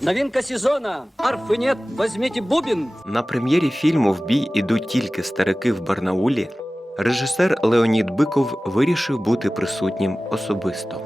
Новинка сезона. Арфы нет, возьмите бубен. На прем'єрі фільму В бій ідуть тільки старики в Барнаулі. Режисер Леонід Биков вирішив бути присутнім особисто.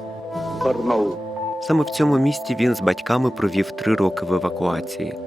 Барнаул. Саме в цьому місті він з батьками провів три роки в евакуації.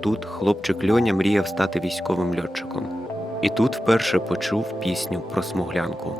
Тут хлопчик Льоня мріяв стати військовим льотчиком. І тут вперше почув пісню про смуглянку.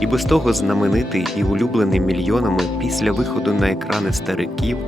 І без того знаменитий і улюблений мільйонами після виходу на екрани стариків,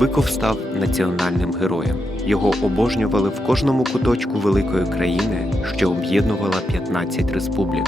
Биков став національним героєм. Його обожнювали в кожному куточку великої країни, що об'єднувала 15 республік.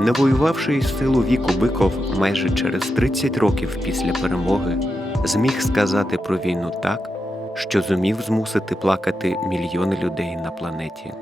Не воювавши із силу віку Биков майже через 30 років після перемоги зміг сказати про війну так, що зумів змусити плакати мільйони людей на планеті.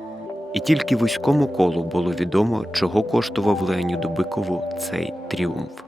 І тільки вузькому колу було відомо, чого коштував Леоніду Бикову цей тріумф.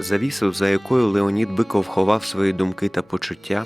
Завісу, за якою Леонід Биков ховав свої думки та почуття,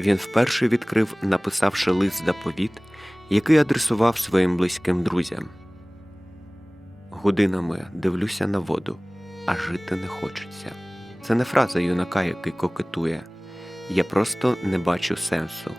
він вперше відкрив, написавши лист заповіт, який адресував своїм близьким друзям. Годинами дивлюся на воду, а жити не хочеться. Це не фраза юнака, який кокетує. Я просто не бачу сенсу.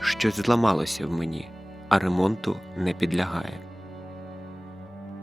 Щось зламалося в мені, а ремонту не підлягає.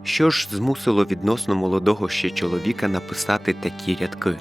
Що ж змусило відносно молодого ще чоловіка написати такі рядки?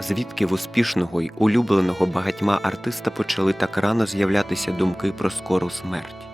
Звідки в успішного й улюбленого багатьма артиста почали так рано з'являтися думки про скору смерть?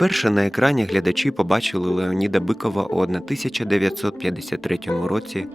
Вперше на екрані глядачі побачили Леоніда Бикова у 1953 році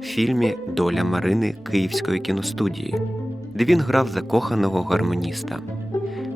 в фільмі Доля Марини Київської кіностудії, де він грав закоханого гармоніста.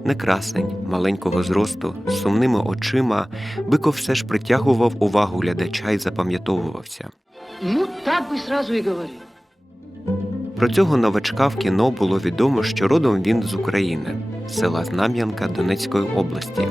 Некрасень, маленького зросту, з сумними очима, Биков все ж притягував увагу глядача і запам'ятовувався. Ну, так бы сразу и говори. Про цього новачка в кіно було відомо, що родом він з України, села Знам'янка Донецької області,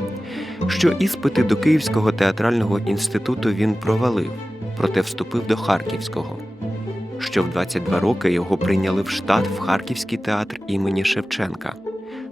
що іспити до Київського театрального інституту він провалив, проте вступив до Харківського. Що в 22 роки його прийняли в штат в Харківський театр імені Шевченка,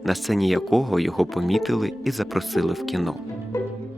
на сцені якого його помітили і запросили в кіно.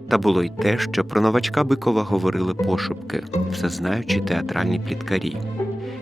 Та було й те, що про новачка Бикова говорили пошепки, всезнаючі театральні пліткарі.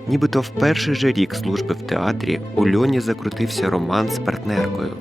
Нібито в перший же рік служби в театрі у Льоні закрутився роман з партнеркою,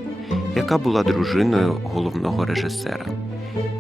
яка була дружиною головного режисера.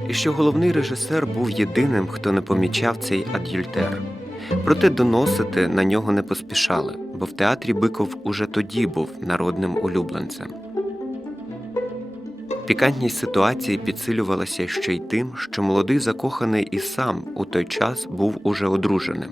І що головний режисер був єдиним, хто не помічав цей ад'юльтер. Проте доносити на нього не поспішали, бо в театрі Биков уже тоді був народним улюбленцем. Пікантність ситуації підсилювалася ще й тим, що молодий закоханий і сам у той час був уже одруженим.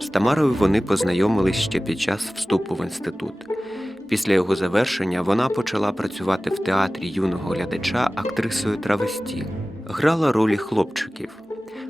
З Тамарою вони познайомились ще під час вступу в інститут. Після його завершення вона почала працювати в театрі юного глядача актрисою травесті, грала ролі хлопчиків.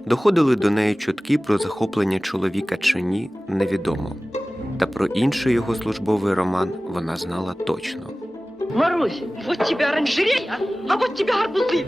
Доходили до неї чутки про захоплення чоловіка чи ні, невідомо. Та про інший його службовий роман вона знала точно. Маруся, Вот тебе оранжерея, а вот тебе арбузы.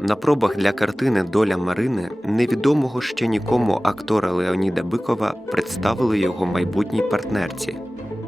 На пробах для картини Доля Марини невідомого ще нікому актора Леоніда Бикова представили його майбутній партнерці,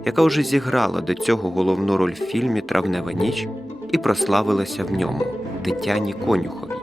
яка вже зіграла до цього головну роль в фільмі Травнева ніч і прославилася в ньому Тетяні Конюховій.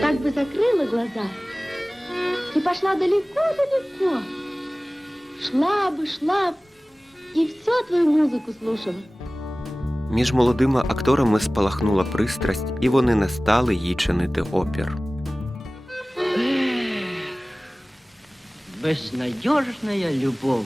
Так бы закрыла глаза и пошла далеко-далеко. Шла бы, шла б и все твою музыку слушала. Між молодими акторами спалахнула пристрасть, і вони не стали їй чинити опір. безнадежная любовь.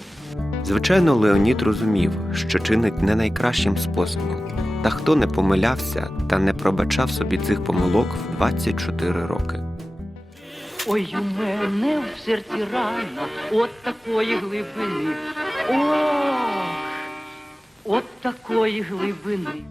Звичайно, Леонід розумів, що чинить не найкращим способом. Та хто не помилявся та не пробачав собі цих помилок в 24 роки. Ой, у мене в серці рана от такої глибини. Ох, от такої глибини.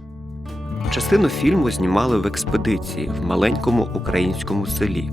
Частину фільму знімали в експедиції в маленькому українському селі.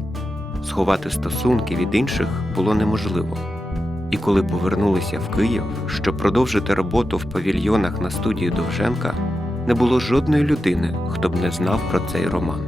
Сховати стосунки від інших було неможливо. І коли повернулися в Київ, щоб продовжити роботу в павільйонах на студії Довженка, не було жодної людини, хто б не знав про цей роман.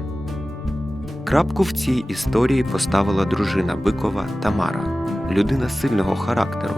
Крапку в цій історії поставила дружина Бикова Тамара, людина сильного характеру.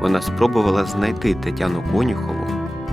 Вона спробувала знайти Тетяну Конюхову.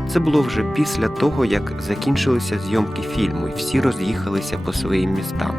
Це було вже після того, як закінчилися зйомки фільму, і всі роз'їхалися по своїм містам.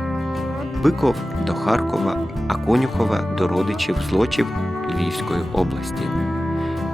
Биков до Харкова, а Конюхова до родичів злочів Львівської області.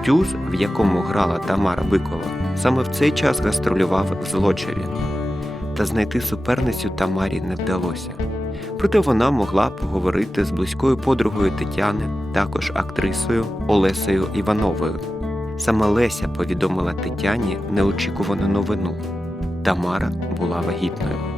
Тюз, в якому грала Тамара Бикова, саме в цей час гастролював в Злочеві. Та знайти суперницю Тамарі не вдалося. Проте вона могла поговорити з близькою подругою Тетяни, також актрисою Олесею Івановою. Саме Леся повідомила Тетяні неочікувану новину. Тамара була вагітною.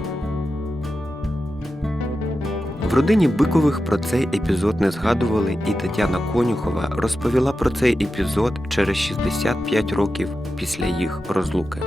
В родині Бикових про цей епізод не згадували, і Тетяна Конюхова розповіла про цей епізод через 65 років після їх розлуки.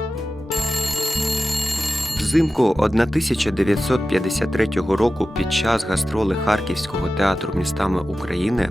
Взимку 1953 року під час гастроли Харківського театру містами України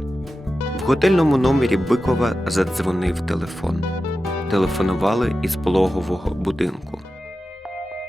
в готельному номері Бикова задзвонив телефон. Телефонували із пологового будинку.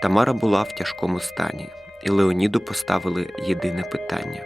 Тамара була в тяжкому стані, і Леоніду поставили єдине питання: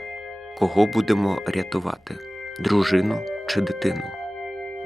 кого будемо рятувати дружину чи дитину?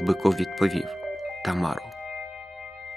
Биков відповів Тамару.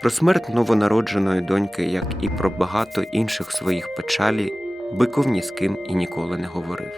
Про смерть новонародженої доньки, як і про багато інших своїх печалі, Биков ні з ким і ніколи не говорив.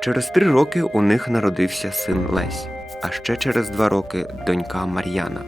Через три роки у них народився син Лесь, а ще через два роки донька Мар'яна.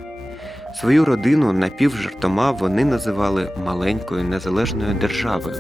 Свою родину напівжартома вони називали маленькою незалежною державою,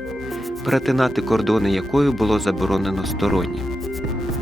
перетинати кордони якої було заборонено стороннім.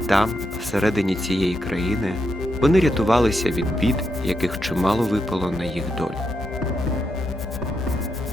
Там, всередині цієї країни, вони рятувалися від бід, яких чимало випало на їх долю.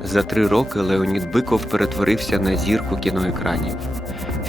За три роки Леонід Биков перетворився на зірку кіноекранів.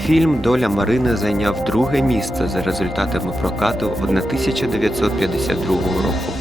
Фільм Доля Марини зайняв друге місце за результатами прокату 1952 року.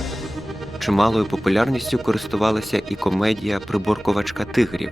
Чималою популярністю користувалася і комедія Приборковачка тигрів,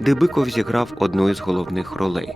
де Биков зіграв одну із головних ролей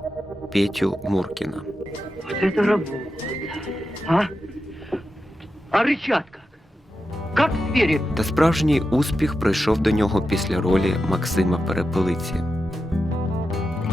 Петю Муркіна. Это работа. А? А рычат как? Как звери. Та справжній успіх прийшов до нього після ролі Максима Перепелиці.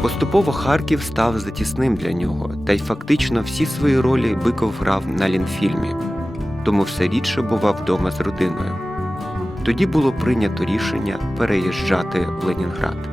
Поступово Харків став затісним для нього, та й фактично всі свої ролі Биков грав на лінфільмі, тому все рідше бував вдома з родиною. Тоді було прийнято рішення переїжджати в Ленінград.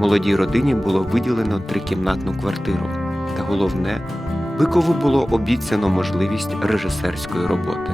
Молодій родині було виділено трикімнатну квартиру, та головне, Бикову було обіцяно можливість режисерської роботи.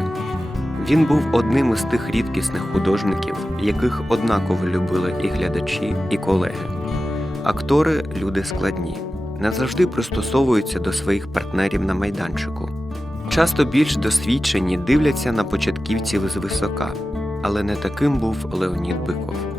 Він був одним із тих рідкісних художників, яких однаково любили і глядачі, і колеги. Актори люди складні, не завжди пристосовуються до своїх партнерів на майданчику. Часто більш досвідчені дивляться на початківців звисока, але не таким був Леонід Биков.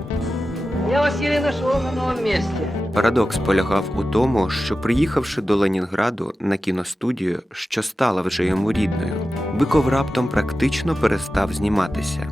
Я Василий нашел на новом месте. Парадокс полягав у тому, що приїхавши до Ленінграду на кіностудію, що стала вже йому рідною, Биков раптом практично перестав зніматися.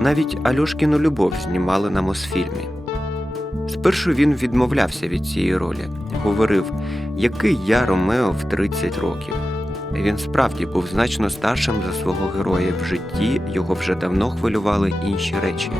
Навіть Альошкіну любов знімали на Мосфільмі. Спершу він відмовлявся від цієї ролі, говорив, який я Ромео в 30 років. Він справді був значно старшим за свого героя в житті, його вже давно хвилювали інші речі.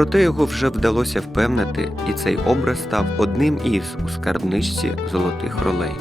Проте його вже вдалося впевнити, і цей образ став одним із у скарбничці золотих ролей.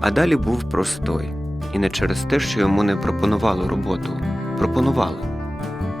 А далі був простой, і не через те, що йому не пропонували роботу, пропонували.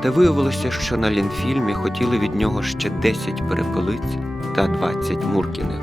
Та виявилося, що на лінфільмі хотіли від нього ще 10 перепелиць та 20 муркіних,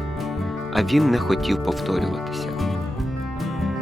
а він не хотів повторюватися.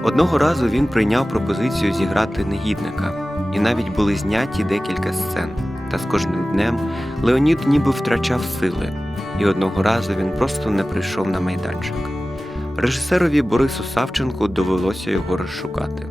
Одного разу він прийняв пропозицію зіграти негідника, і навіть були зняті декілька сцен. Та з кожним днем Леонід ніби втрачав сили, і одного разу він просто не прийшов на майданчик. Режисерові Борису Савченку довелося його розшукати.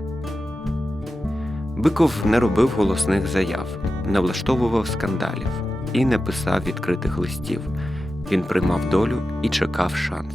Биков не робив голосних заяв, не влаштовував скандалів і не писав відкритих листів. Він приймав долю і чекав шанс.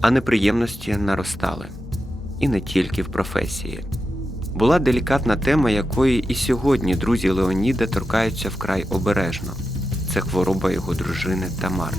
А неприємності наростали. І не тільки в професії. Була делікатна тема, якої і сьогодні друзі Леоніда торкаються вкрай обережно це хвороба його дружини Тамари.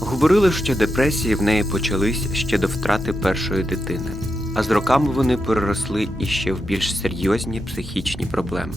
Говорили, що депресії в неї почались ще до втрати першої дитини, а з роками вони переросли іще в більш серйозні психічні проблеми.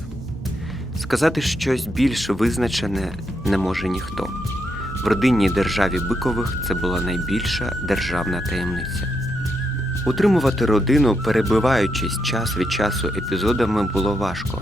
Сказати щось більш визначене не може ніхто. В родинній державі Бикових це була найбільша державна таємниця. Утримувати родину, перебиваючись час від часу епізодами, було важко.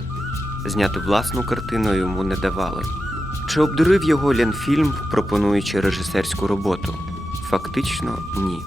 Зняти власну картину йому не давали. Чи обдурив його Ленфільм, пропонуючи режисерську роботу? Фактично ні.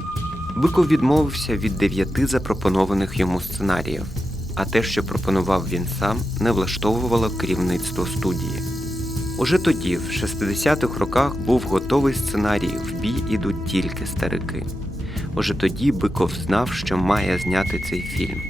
Биков відмовився від дев'яти запропонованих йому сценаріїв, а те, що пропонував він сам, не влаштовувало керівництво студії. Уже тоді, в 60-х роках, був готовий сценарій В бій ідуть тільки старики. Уже тоді Биков знав, що має зняти цей фільм.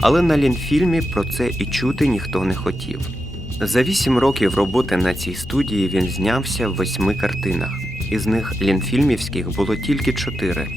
Але на Лінфільмі про це і чути ніхто не хотів. За вісім років роботи на цій студії він знявся в восьми картинах, із них лінфільмівських було тільки чотири.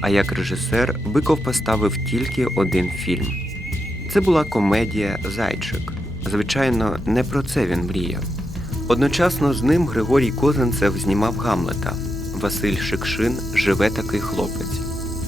А як режисер Биков поставив тільки один фільм. Це була комедія Зайчик. Звичайно, не про це він мріяв. Одночасно з ним Григорій Козинцев знімав Гамлета. Василь Шикшин живе такий хлопець.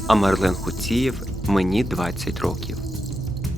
А Марлен Хуцієв мені 20 років.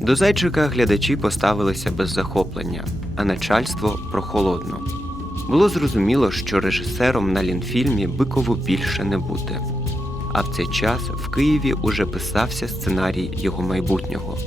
До зайчика глядачі поставилися без захоплення, а начальство прохолодно. Було зрозуміло, що режисером на лінфільмі Бикову більше не бути. А в цей час в Києві уже писався сценарій його майбутнього.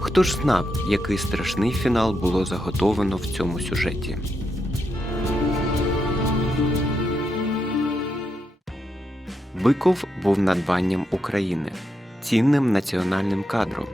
Хто ж знав, який страшний фінал було заготовано в цьому сюжеті? Биков був надбанням України, цінним національним кадром.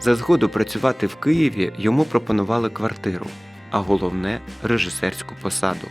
За згоду працювати в Києві йому пропонували квартиру, а головне режисерську посаду.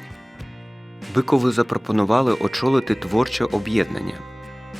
Бикову запропонували очолити творче об'єднання.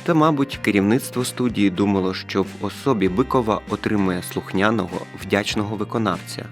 Та, мабуть, керівництво студії думало, що в особі Бикова отримує слухняного, вдячного виконавця.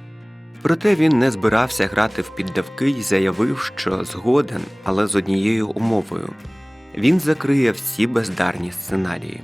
Проте він не збирався грати в піддавки і заявив, що згоден, але з однією умовою він закриє всі бездарні сценарії.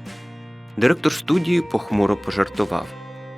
Директор студії похмуро пожартував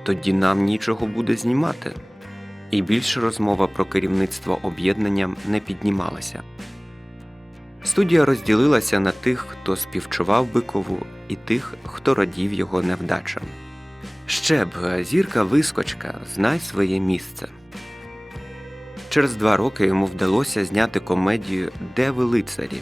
тоді нам нічого буде знімати. І більше розмова про керівництво об'єднанням не піднімалася. Студія розділилася на тих, хто співчував Бикову, і тих, хто радів його невдачам. Ще б, зірка вискочка, знай своє місце. Через два роки йому вдалося зняти комедію Де ви лицарі.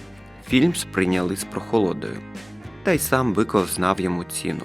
Фільм сприйняли з прохолодою, та й сам Биков знав йому ціну.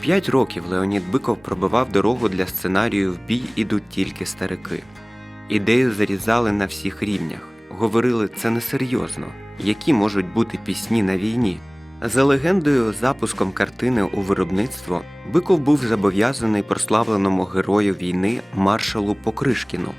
П'ять років Леонід Биков пробивав дорогу для сценарію в бій ідуть тільки старики. Ідею зарізали на всіх рівнях. Говорили, це несерйозно. Які можуть бути пісні на війні? За легендою, запуском картини у виробництво Биков був зобов'язаний прославленому герою війни маршалу Покришкіну,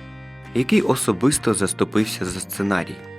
який особисто заступився за сценарій.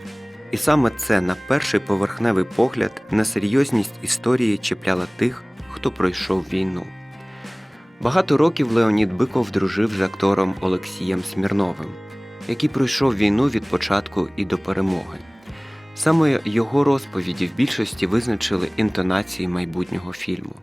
І саме це на перший поверхневий погляд несерйозність історії чіпляла тих, хто пройшов війну. Багато років Леонід Биков дружив з актором Олексієм Смірновим, який пройшов війну від початку і до перемоги. Саме його розповіді в більшості визначили інтонації майбутнього фільму.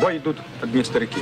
Бой йдуть одні старики.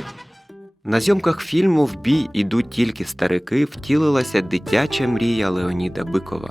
На зйомках фільму В бій ідуть тільки старики втілилася дитяча мрія Леоніда Бикова.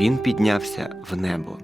Він піднявся в небо.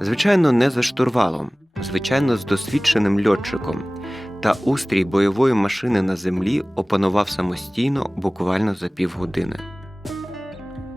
Звичайно, не за штурвалом, звичайно, з досвідченим льотчиком. Та устрій бойової машини на землі опанував самостійно буквально за півгодини.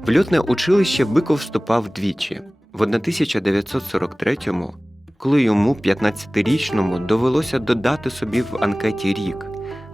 В льотне училище Биков вступав двічі. В 1943-му, коли йому 15-річному довелося додати собі в анкеті рік,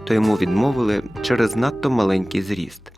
то йому відмовили через надто маленький зріст.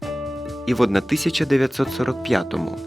І в 1945-му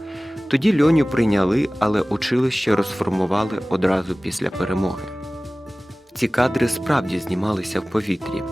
тоді льоню прийняли, але училище розформували одразу після перемоги. Ці кадри справді знімалися в повітрі.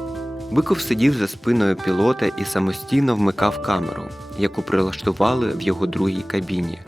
Биков сидів за спиною пілота і самостійно вмикав камеру, яку прилаштували в його другій кабіні,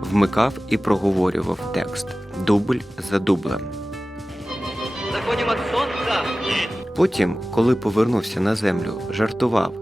вмикав і проговорював текст дубль за дублем. Потім, коли повернувся на землю, жартував,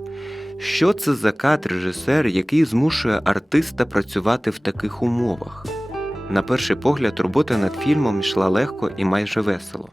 що це за кадр режисер, який змушує артиста працювати в таких умовах. На перший погляд, робота над фільмом йшла легко і майже весело.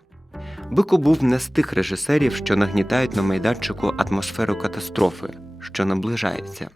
Бико був не з тих режисерів, що нагнітають на майданчику атмосферу катастрофи, що наближається.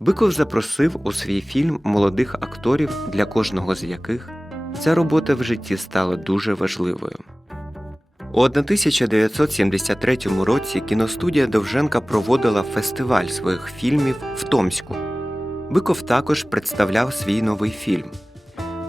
Биков запросив у свій фільм молодих акторів, для кожного з яких ця робота в житті стала дуже важливою. У 1973 році кіностудія Довженка проводила фестиваль своїх фільмів в Томську. Биков також представляв свій новий фільм.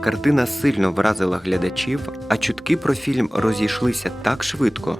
Картина сильно вразила глядачів, а чутки про фільм розійшлися так швидко,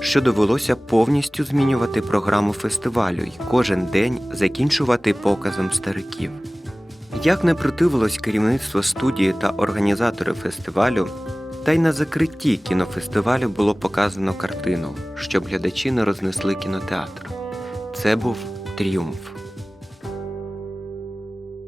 що довелося повністю змінювати програму фестивалю і кожен день закінчувати показом стариків. Як не противилось керівництво студії та організатори фестивалю, та й на закритті кінофестивалю було показано картину, щоб глядачі не рознесли кінотеатр. Це був тріумф.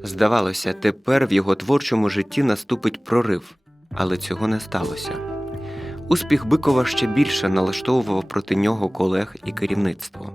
Здавалося, тепер в його творчому житті наступить прорив, але цього не сталося. Успіх Бикова ще більше налаштовував проти нього колег і керівництво.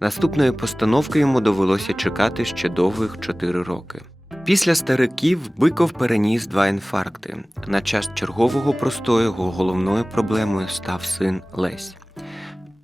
Наступної постановки йому довелося чекати ще довгих чотири роки. Після стариків Биков переніс два інфаркти. На час чергового простою його головною проблемою став син Лесь.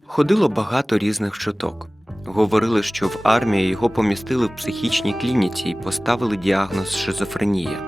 Ходило багато різних чуток. Говорили, що в армії його помістили в психічній клініці і поставили діагноз шизофренія,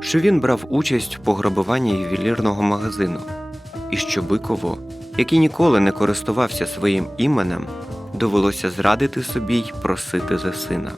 що він брав участь в пограбуванні ювелірного магазину, і що Бикову, який ніколи не користувався своїм іменем, довелося зрадити собі й просити за сина.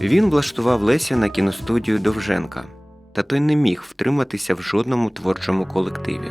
Він влаштував Леся на кіностудію Довженка, та той не міг втриматися в жодному творчому колективі.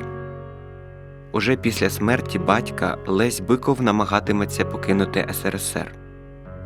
Уже після смерті батька Лесь Биков намагатиметься покинути СРСР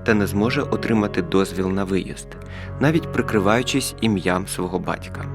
та не зможе отримати дозвіл на виїзд, навіть прикриваючись ім'ям свого батька.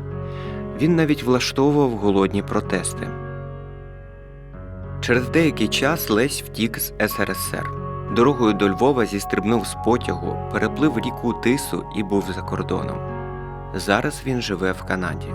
Він навіть влаштовував голодні протести. Через деякий час Лесь втік з СРСР. Дорогою до Львова зістрибнув з потягу, переплив ріку Тису і був за кордоном. Зараз він живе в Канаді.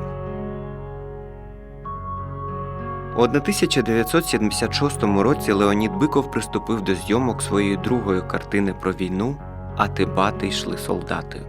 У 1976 році Леонід Биков приступив до зйомок своєї другої картини про війну А ти бати йшли солдати.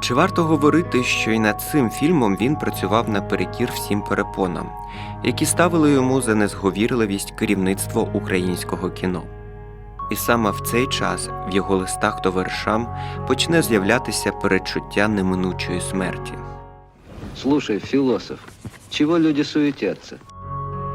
Чи варто говорити, що й над цим фільмом він працював наперекір всім перепонам, які ставили йому за незговірливість керівництво українського кіно? І саме в цей час в його листах товаришам почне з'являтися передчуття неминучої смерті. Слушай, философ, чего люди суетятся?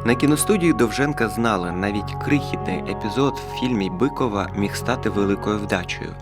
На кіностудії Довженка знали, навіть крихітний епізод в фільмі Бикова міг стати великою вдачею,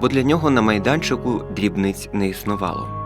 бо для нього на майданчику дрібниць не існувало.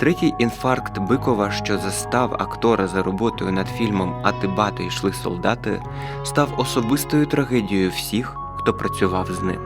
Третій інфаркт Бикова, що застав актора за роботою над фільмом А ти бати йшли солдати, став особистою трагедією всіх, хто працював з ним.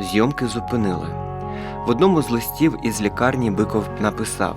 Зйомки зупинили. В одному з листів із лікарні Биков написав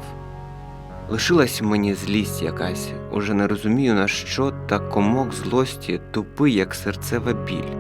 Лишилась мені злість якась, уже не розумію на що, та комок злості тупий, як серцева біль.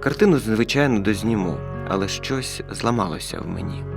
Картину, звичайно, дозніму, але щось зламалося в мені.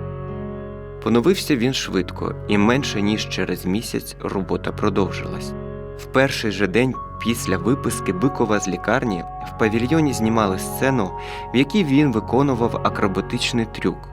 Поновився він швидко, і менше ніж через місяць робота продовжилась. В перший же день після виписки Бикова з лікарні в павільйоні знімали сцену, в якій він виконував акробатичний трюк.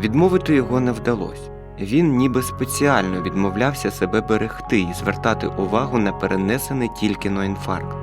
Відмовити його не вдалося. Він ніби спеціально відмовлявся себе берегти і звертати увагу на перенесений тільки но інфаркт.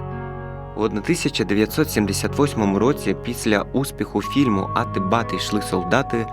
У 1978 році, після успіху фільму А ти бати йшли солдати,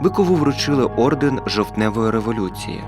Бикову вручили орден жовтневої революції,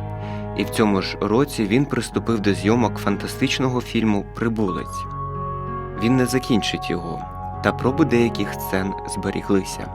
і в цьому ж році він приступив до зйомок фантастичного фільму Прибулець. Він не закінчить його, та проби деяких сцен зберіглися.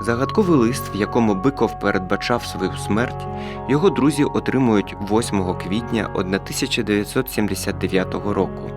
Загадковий лист, в якому Биков передбачав свою смерть, його друзі отримують 8 квітня 1979 року.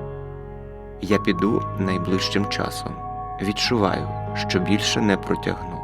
Я піду найближчим часом. Відчуваю, що більше не протягну.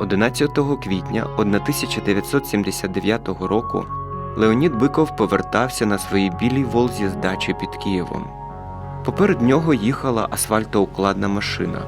11 квітня 1979 року Леонід Биков повертався на своїй білій волзі з дачі під Києвом. Поперед нього їхала асфальтоукладна машина.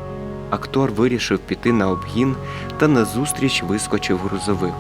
Актор вирішив піти на обгін та назустріч вискочив грузовик.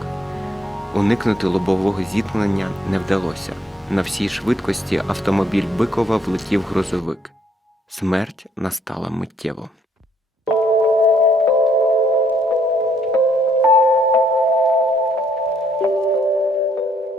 Уникнути лобового зіткнення не вдалося. На всій швидкості автомобіль Бикова влетів грузовик. Смерть настала миттєво.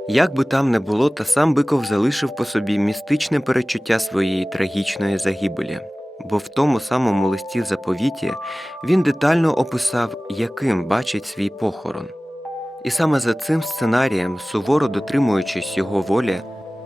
Як би там не було, та сам Биков залишив по собі містичне перечуття своєї трагічної загибелі, бо в тому самому листі заповіті він детально описав, яким бачить свій похорон. І саме за цим сценарієм, суворо дотримуючись його волі,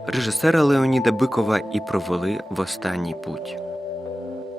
режисера Леоніда Бикова і провели в останній путь.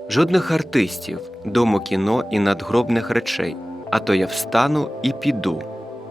Жодних артистів, дому кіно і надгробних речей, а то я встану і піду.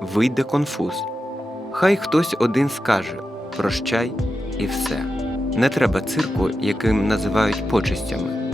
Вийде конфуз. Хай хтось один скаже прощай і все. Не треба цирку, яким називають почестями.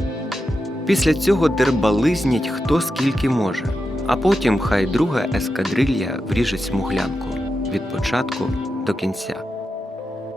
Після цього дербализніть хто скільки може, а потім хай друга ескадрилья вріже смуглянку від початку до кінця.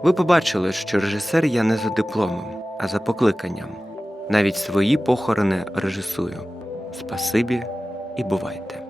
Ви побачили, що режисер я не за дипломом, а за покликанням. Навіть свої похорони режисую. Спасибі і бувайте.